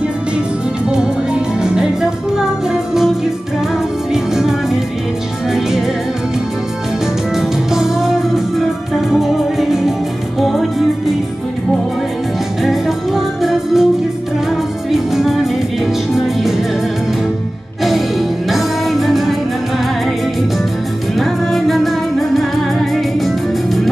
can't be